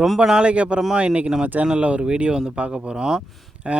ரொம்ப நாளைக்கு அப்புறமா இன்றைக்கி நம்ம சேனலில் ஒரு வீடியோ வந்து பார்க்க போகிறோம்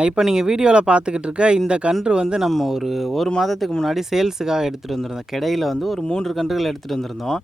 இப்போ நீங்கள் வீடியோவில் பார்த்துக்கிட்டு இருக்க இந்த கன்று வந்து நம்ம ஒரு ஒரு மாதத்துக்கு முன்னாடி சேல்ஸுக்காக எடுத்துகிட்டு வந்திருந்தோம். கிடையில் வந்து ஒரு மூன்று கன்றுகள் எடுத்துகிட்டு வந்திருந்தோம்.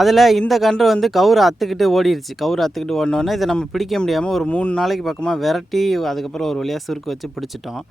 அதில் இந்த கன்று வந்து கவுரு அத்துக்கிட்டு ஓடிடுச்சு கவுரு அத்துக்கிட்டு ஓடினோடனே இதை நம்ம பிடிக்க முடியாமல் ஒரு மூணு நாளைக்கு பக்கமாக விரட்டி அதுக்கப்புறம் ஒரு வழியாக சுருக்கு வச்சு பிடிச்சிட்டோம்.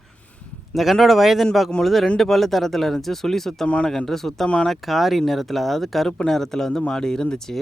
இந்த கன்றோட வயதுன்னு பார்க்கும்பொழுது ரெண்டு பல்லு தரத்தில் இருந்துச்சு. சுழி சுத்தமான கன்று. சுத்தமான காரி நிறத்தில் அதாவது கருப்பு நிறத்தில் வந்து மாடு இருந்துச்சு.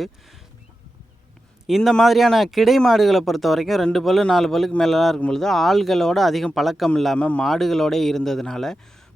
இந்த மாதிரியான கிடை மாடுகளை பொறுத்த வரைக்கும் ரெண்டு பல்லு நாலு பல்லுக்கு மேலெலாம் இருக்கும் பொழுது ஆள்களோட அதிகம் பழக்கம் இல்லாமல் மாடுகளோட இருந்ததுனால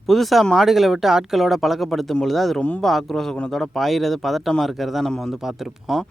புதுசாக மாடுகளை விட்டு ஆட்களோட பழக்கப்படுத்தும் பொழுது அது ரொம்ப ஆக்ரோஷ குணத்தோட பாயிறது பதட்டமாக இருக்கிறத நம்ம வந்து பார்த்துருப்போம்.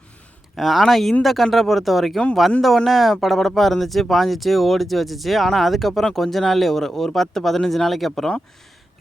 ஆனால் இந்த கன்றை பொறுத்த வரைக்கும் வந்தவுடனே படபடப்பாக இருந்துச்சு பாஞ்சிச்சு ஓடிச்சு வச்சுச்சு. ஆனால் அதுக்கப்புறம் கொஞ்ச நாள் ஒரு ஒரு பத்து பதினஞ்சு நாளைக்கு அப்புறம்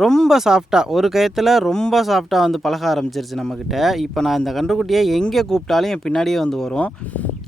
ரொம்ப சாஃப்டாக ஒரு கயத்தில் ரொம்ப சாஃப்டாக வந்து பழக ஆரம்பிச்சிருச்சு நம்மக்கிட்ட இப்போ நான் இந்த கன்றுக்குட்டியை எங்கே கூப்பிட்டாலும் என் பின்னாடியே வந்து வரும்.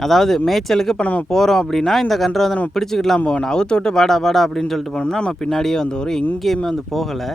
அதாவது மேய்ச்சலுக்கு இப்போ நம்ம போகிறோம் அப்படின்னா இந்த கன்றை வந்து நம்ம பிடிச்சிக்கிட்டுலாம் போகணும் அவுத்து விட்டு பாடா பாடா அப்படின்னு சொல்லிட்டு போனோம்னா நம்ம பின்னாடியே வந்து வரும். எங்கேயுமே வந்து போகலை.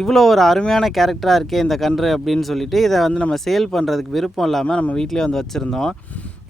இவ்வளோ ஒரு அருமையான கேரக்டராக இருக்கே இந்த கன்று அப்படின்னு சொல்லிட்டு இதை வந்து நம்ம சேல் பண்ணுறதுக்கு விருப்பம் இல்லாமல் நம்ம வீட்டிலே வந்து வச்சுருந்தோம்.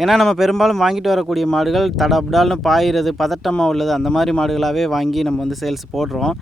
ஏன்னா நம்ம பெரும்பாலும் வாங்கிட்டு வரக்கூடிய மாடுகள் தடபுடால்னு பாயிறது பதட்டமாக உள்ளது அந்த மாதிரி மாடுகளாகவே வாங்கி நம்ம வந்து சேல்ஸ் போடுறோம்.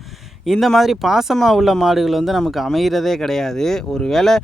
இந்த மாதிரி பாசமாக உள்ள மாடுகள் வந்து நமக்கு அமைகிறதே கிடையாது. ஒரு வேளை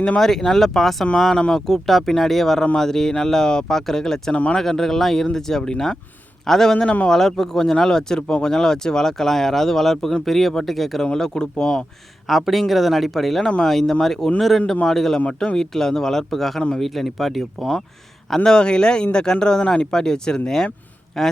இந்த மாதிரி நல்ல பாசமாக நம்ம கூப்பிட்டா பின்னாடியே வர்ற மாதிரி நல்லா பார்க்குறதுக்கு லட்சணமான கன்றுகள்லாம் இருந்துச்சு அப்படின்னா அதை வந்து நம்ம வளர்ப்புக்கு கொஞ்ச நாள் வச்சுருப்போம். கொஞ்ச நாள் வச்சு வளர்க்கலாம். யாராவது வளர்ப்புக்குன்னு பிரியப்பட்டு கேட்குறவங்கள்ட்ட கொடுப்போம். அப்படிங்கிறதன் அடிப்படையில் நம்ம இந்த மாதிரி ஒன்று ரெண்டு மாடுகளை மட்டும் வீட்டில் வந்து வளர்ப்புக்காக நம்ம வீட்டில் நிப்பாட்டி வைப்போம். அந்த வகையில் இந்த கன்றை வந்து நான் நிப்பாட்டி வச்சுருந்தேன்.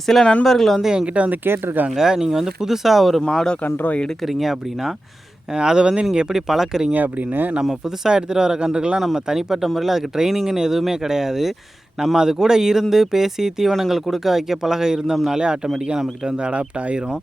சில நண்பர்கள் வந்து என்கிட்ட வந்து கேட்டிருக்காங்க நீங்கள் வந்து புதுசாக ஒரு மாடோ கன்றோ எடுக்கிறீங்க அப்படின்னா அதை வந்து நீங்கள் எப்படி பழக்கிறீங்க அப்படின்னு நம்ம புதுசாக எடுத்துகிட்டு வர கன்றுகள்லாம் நம்ம தனிப்பட்ட முறையில் அதுக்கு ட்ரைனிங்னு எதுவுமே கிடையாது. நம்ம அது கூட இருந்து பேசி தீவனங்கள் கொடுக்க வைக்க பழக இருந்தோம்னாலே ஆட்டோமேட்டிக்காக நம்மக்கிட்ட வந்து அடாப்ட் ஆயிரும்.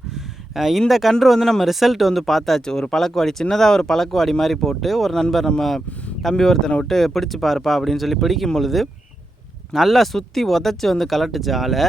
இந்த கன்று வந்து நம்ம ரிசல்ட் வந்து பார்த்தாச்சு. ஒரு பழக்குவாடி சின்னதாக ஒரு பழக்குவாடி மாதிரி போட்டு ஒரு நண்பர் நம்ம தம்பி ஒருத்தனை விட்டு பிடிச்சி பாருப்பா அப்படின்னு சொல்லி பிடிக்கும் பொழுது நல்லா சுற்றி உதச்சி வந்து கலட்டுச்சு ஆளை.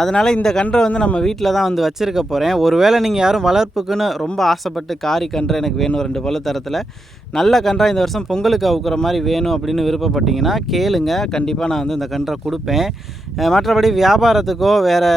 அதனால் இந்த கன்றை வந்து நம்ம வீட்டில் தான் வந்து வச்சுருக்க போகிறேன் ஒருவேளை நீங்கள் யாரும் வளர்ப்புக்குன்னு ரொம்ப ஆசைப்பட்டு காரி கன்றை எனக்கு வேணும் ரெண்டு பல தரத்தில் நல்ல கன்றாக இந்த வருஷம் பொங்கலுக்கு அவுக்கிற மாதிரி வேணும் அப்படின்னு விருப்பப்பட்டீங்கன்னா கேளுங்க. கண்டிப்பாக நான் வந்து இந்த கன்றை கொடுப்பேன். மற்றபடி வியாபாரத்துக்கோ வேறு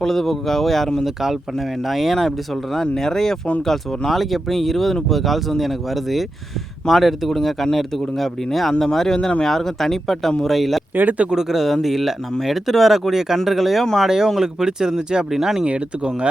பொழுதுபோக்குக்காகவோ யாரும் வந்து கால் பண்ண வேண்டாம். ஏன் நான் இப்படி சொல்கிறேன்னா நிறைய ஃபோன் கால்ஸ் ஒரு நாளைக்கு எப்படியும் இருபது முப்பது கால்ஸ் வந்து எனக்கு வருது. மாடு எடுத்து கொடுங்க கண்ணை எடுத்து கொடுங்க அப்படின்னு. அந்த மாதிரி வந்து நம்ம யாருக்கும் தனிப்பட்ட முறையில் எடுத்து கொடுக்குறது வந்து இல்லை. நம்ம எடுத்துகிட்டு வரக்கூடிய கன்றுகளையோ மாடையோ உங்களுக்கு பிடிச்சிருந்துச்சு அப்படின்னா நீங்கள் எடுத்துக்கோங்க.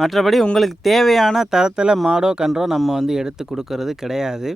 மற்றபடி உங்களுக்கு தேவையான தரத்தில் மாடோ கன்றோ நம்ம வந்து எடுத்து கொடுக்கறது கிடையாது.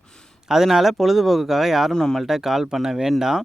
அதனால் பொழுதுபோக்குக்காக யாரும் நம்மள்கிட்ட கால் பண்ண வேண்டாம்.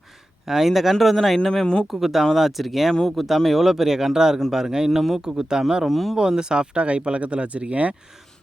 இந்த கன்று வந்து நான் இன்னுமே மூக்கு குத்தாமல் தான் வச்சுருக்கேன். மூக்கு குத்தாமல் எவ்வளோ பெரிய கன்றாக இருக்குன்னு பாருங்கள் இன்னும் மூக்கு குத்தாமல் ரொம்ப வந்து சாஃப்டாக கைப்பழக்கத்தில் வச்சுருக்கேன்.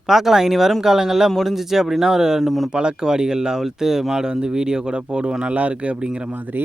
பார்க்கலாம். இனி வரும் காலங்களில் முடிஞ்சிச்சு அப்படின்னா ஒரு ரெண்டு மூணு பழக்குவாடிகளில் அவிழ்த்து மாடு வந்து வீடியோ கூட போடுவோம். நல்லாயிருக்கு அப்படிங்கிற மாதிரி.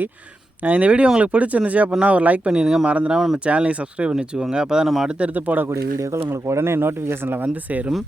இந்த வீடியோ உங்களுக்கு பிடிச்சிருந்துச்சு அப்படின்னா ஒரு லைக் பண்ணிடுங்க. மறந்துடாமல் நம்ம சேனலையும் சப்ஸ்கிரைப் பண்ணி வச்சுக்கோங்க. அப்போ தான் நம்ம அடுத்தடுத்து போடக்கூடிய வீடியோக்கள் உங்களுக்கு உடனே நோட்டிஃபிகேஷனில் வந்து சேரும்.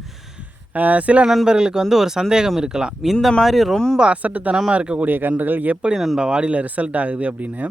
சில நண்பர்களுக்கு வந்து ஒரு சந்தேகம் இருக்கலாம். இந்த மாதிரி ரொம்ப அசட்டுத்தனமாக இருக்கக்கூடிய கன்றுகள் எப்படி நண்பா வாடியில் ரிசல்ட் ஆகுது அப்படின்னு?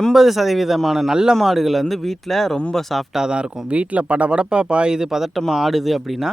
எண்பது சதவீதமான நல்ல மாடுகள் வந்து வீட்டில் ரொம்ப சாஃப்டாக தான் இருக்கும். வீட்டில் படபடப்பாக பாயுது பதட்டமாக ஆடுது அப்படின்னா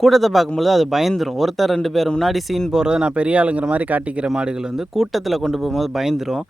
கூட்டத்தை பார்க்கும்பொழுது அது பயந்துடும் ஒருத்தர் ரெண்டு பேர் முன்னாடி சீன் போடுறது நான் பெரிய ஆளுங்கிற மாதிரி காட்டிக்கிற மாடுகள் வந்து கூட்டத்தில் கொண்டு போகும்போது பயந்துடும்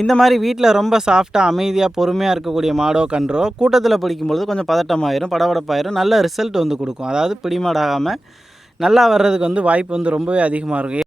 இந்த மாதிரி வீட்டில் ரொம்ப சாஃப்டாக அமைதியாக பொறுமையாக இருக்கக்கூடிய மாடோ கன்றோ கூட்டத்தில் பிடிக்கும்பொழுது கொஞ்சம் பதட்டமாயிரும் படபடப்பாயிரும் நல்ல ரிசல்ட் வந்து கொடுக்கும். அதாவது பிடிமாடாகாமல் நல்லா வர்றதுக்கு வந்து வாய்ப்பு வந்து ரொம்பவே அதிகமாக இருக்கும்.